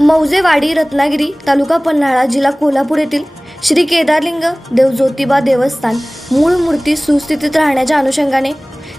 मौजेवाडी रत्नागिरी तालुका पन्हाळा जिल्हा कोल्हापूर येथील श्री केदारलिंग देव ज्योतिबा देवस्थान मूळ मूर्ती सुस्थितीत राहण्याच्या अनुषंगाने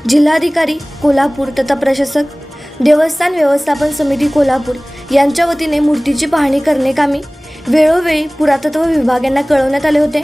जिल्हाधिकारी कोल्हापूर तथा प्रशासक देवस्थान व्यवस्थापन समिती कोल्हापूर यांच्या वतीने मूर्तीची पाहणी करणे कामी वेळोवेळी पुरातत्व विभाग यांना कळवण्यात आले होते.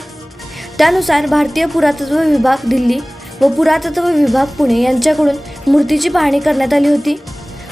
त्यानुसार भारतीय पुरातत्व विभाग दिल्ली व पुरातत्व विभाग पुणे यांच्याकडून मूर्तीची पाहणी करण्यात आली होती.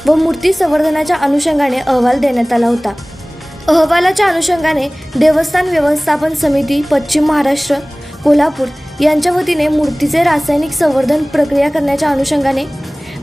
व मूर्ती संवर्धनाच्या अनुषंगाने अहवाल देण्यात आला होता. अहवालाच्या अनुषंगाने देवस्थान व्यवस्थापन समिती पश्चिम महाराष्ट्र कोल्हापूर यांच्या वतीने मूर्तीचे रासायनिक संवर्धन प्रक्रिया करण्याच्या अनुषंगाने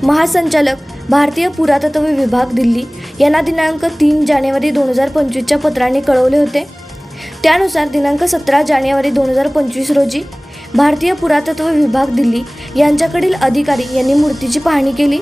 महासंचालक भारतीय पुरातत्व विभाग दिल्ली यांना दिनांक तीन जानेवारी दोन हजार पंचवीसच्या पत्राने कळवले होते. त्यानुसार दिनांक सतरा जानेवारी दोन हजार पंचवीस रोजी भारतीय पुरातत्व विभाग दिल्ली यांच्याकडील अधिकारी यांनी मूर्तीची पाहणी केली.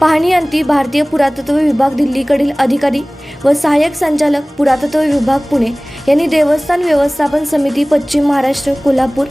पाहणीअंती भारतीय पुरातत्व विभाग दिल्लीकडील अधिकारी व सहाय्यक संचालक पुरातत्व विभाग पुणे यांनी देवस्थान व्यवस्थापन समिती पश्चिम महाराष्ट्र कोल्हापूर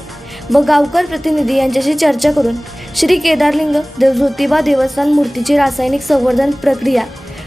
व गावकर प्रतिनिधी यांच्याशी चर्चा करून श्री केदारलिंग देव ज्योतिबा देवस्थान मूर्तीची रासायनिक संवर्धन प्रक्रिया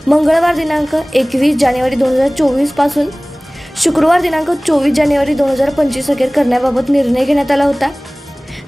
मंगळवार दिनांक एकवीस जानेवारी दोन हजार चोवीसपासून शुक्रवार दिनांक चोवीस जानेवारी दोन हजार पंचवीस अखेर करण्याबाबत निर्णय घेण्यात आला होता.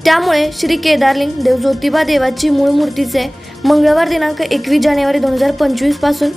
त्यामुळे श्री केदारलिंग देव ज्योतिबा देवाची मूळ मूर्तीचे मंगळवार दिनांक एकवीस जानेवारी दोन हजार पंचवीसपासून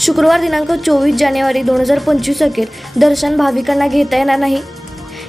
शुक्रवार दिनांक चोवीस जानेवारी दोन हजार पंचवीस अखेर दर्शन भाविकांना घेता येणार नाही.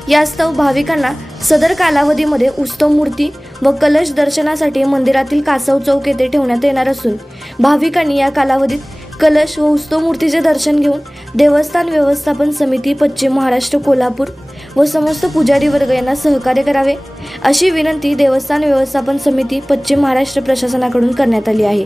यास्तव भाविकांना सदर कालावधीमध्ये उत्सव मूर्ती व कलश दर्शनासाठी मंदिरातील कासव चौक येथे ठेवण्यात येणार असून भाविकांनी या कालावधीत कलश व उत्सव मूर्तीचे दर्शन घेऊन देवस्थान व्यवस्थापन समिती पश्चिम महाराष्ट्र कोल्हापूर व समस्त पुजारी वर्ग यांना सहकार्य करावे अशी विनंती देवस्थान व्यवस्थापन समिती पश्चिम महाराष्ट्र प्रशासनाकडून करण्यात आली आहे.